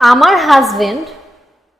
আমার হাজবেন্ড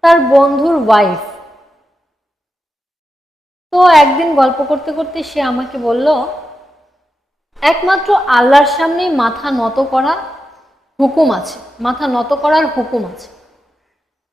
তার বন্ধুর ওয়াইফ তো একদিন গল্প করতে করতে সে আমাকে বলল, একমাত্র আল্লাহর সামনেই মাথা নত করা হুকুম আছে, মাথা নত করার হুকুম আছে।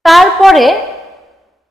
তারপরে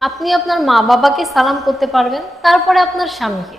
আপনি আপনার মা বাবাকে সালাম করতে পারবেন, তারপরে আপনার স্বামীকে।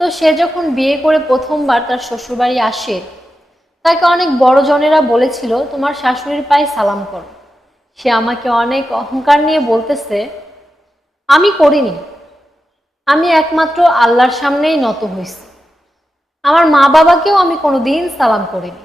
তো সে যখন বিয়ে করে প্রথমবার তার শ্বশুরবাড়ি আসে তাকে অনেক বড় জনেরা বলেছিল, তোমার শাশুড়ির পায়ে সালাম করো। সে আমাকে অনেক অহংকার নিয়ে বলতেছে, আমি করিনি। আমি একমাত্র আল্লাহর সামনেই নত হয়েছি আমার মা বাবাকেও আমি কোনোদিন সালাম করিনি।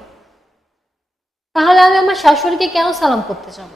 তাহলে আমি আমার শাশুড়িকে কেন সালাম করতে যাব?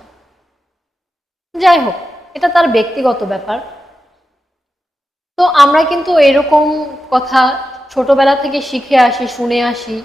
যাই হোক, এটা তার ব্যক্তিগত ব্যাপার। তো আমরা কিন্তু এরকম কথা ছোটবেলা থেকে শিখে আসি, শুনে আসি।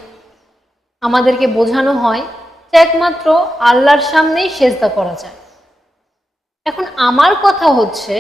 আমাদেরকে বোঝানো হয় যে একমাত্র আল্লাহর সামনেই সেজদা করা যায়। এখন আমার কথা হচ্ছে,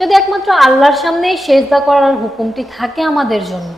যদি একমাত্র আল্লাহর সামনেই সেজদা করার হুকুমটি থাকে আমাদের জন্য,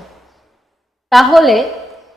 তাহলে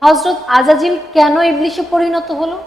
হজরত আজাজিল কেন ইবলিশে পরিণত হলো?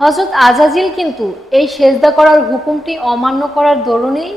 হজরত আজাজিল কিন্তু এই সেজদা করার হুকুমটি অমান্য করার দরুনেই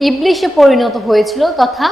ইবলিশে পরিণত হয়েছিল তথা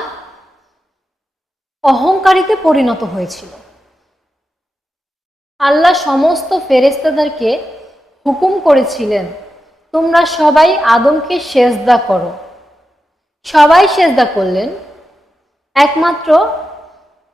অহংকারীতে পরিণত হয়েছিল। আল্লাহ সমস্ত ফেরেস্তাদেরকে হুকুম করেছিলেন, তোমরা সবাই আদমকে সেজদা করো। সবাই সেজদা করলেন, একমাত্র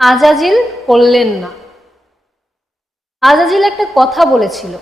আজাজিল করলেন না। আজাজিল একটা কথা বলেছিল,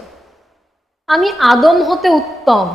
আমি আদম হতে উত্তম,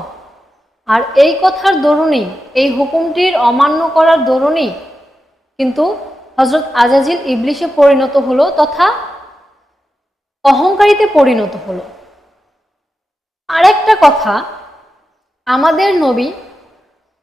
আর এই কথার দরুনেই, এই হুকুমটির অমান্য করার দরুনেই, কিন্তু হজরত আজাজিল ইবলিশে পরিণত হলো তথা অহংকারীতে পরিণত হলো। আরেকটা কথা, আমাদের নবী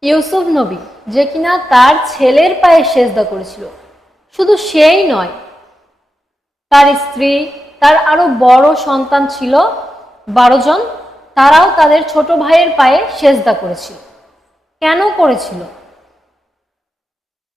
ইউসুফ নবী যে কিনা তার ছেলের পায়ে সেজদা করেছিল, শুধু সেই নয়, তার স্ত্রী, তার আরও বড় সন্তান ছিল বারো জন, তারাও তাদের ছোট ভাইয়ের পায়ে সেজদা করেছিল। কেন করেছিল?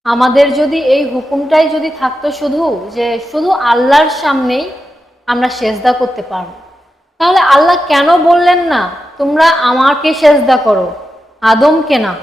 আমাদের যদি এই হুকুমটাই যদি থাকতো শুধু যে শুধু আল্লাহর সামনেই আমরা সেজদা করতে পারব। তাহলে আল্লাহ কেন বললেন না, তোমরা আমাকে সেজদা করো, আদমকে না?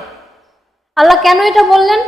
আল্লাহ কেন এটা বললেন?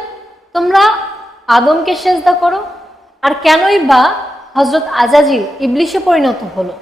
তোমরা আদমকে সেজদা করো। আর কেনই বা হজরত আজাজিল ইবলিশে পরিণত হলো?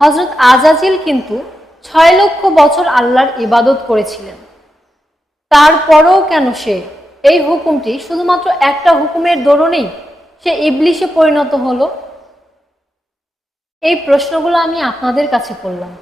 হজরত আজাজিল কিন্তু ছয় লক্ষ বছর আল্লাহর ইবাদত করেছিলেন। তারপরেও কেন সে এই হুকুমটি শুধুমাত্র একটা হুকুমের দরুনেই সে ইবলিশে পরিণত হলো? এই প্রশ্নগুলো আমি আপনাদের কাছে করলাম।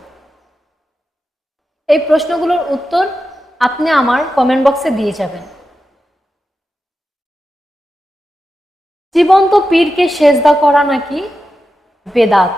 এই প্রশ্নগুলোর উত্তর আপনি আমার কমেন্ট বক্সে দিয়ে যাবেন। জীবন্ত পীরকে সেজদা করা নাকি বেদাত?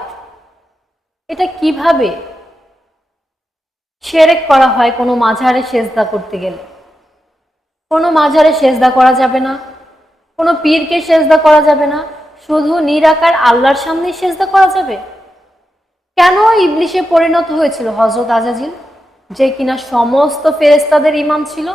এটা কীভাবে সেরেক করা হয় কোনো মাঝারে সেজদা করতে গেলে? কোনো মাঝারে সেজদা করা যাবে না। কোনো পীরকে সেজদা করা যাবে না। শুধু নিরাকার আল্লাহর সামনেই সেজদা করা যাবে? কেন ইবলিশে পরিণত হয়েছিল হজরত আজাজিল, যে কিনা সমস্ত ফেরেস্তাদের ইমাম ছিল?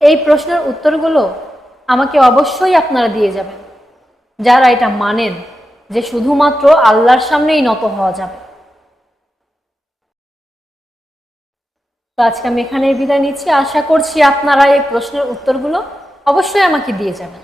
এই প্রশ্নের উত্তরগুলো আমাকে অবশ্যই আপনারা দিয়ে যাবেন। যারা এটা মানেন যে শুধুমাত্র আল্লাহর সামনেই নত হওয়া যাবে। তো আজকে আমি এখানেই বিদায় নিচ্ছি। আশা করছি আপনারা এই প্রশ্নের উত্তরগুলো অবশ্যই আমাকে দিয়ে যাবেন।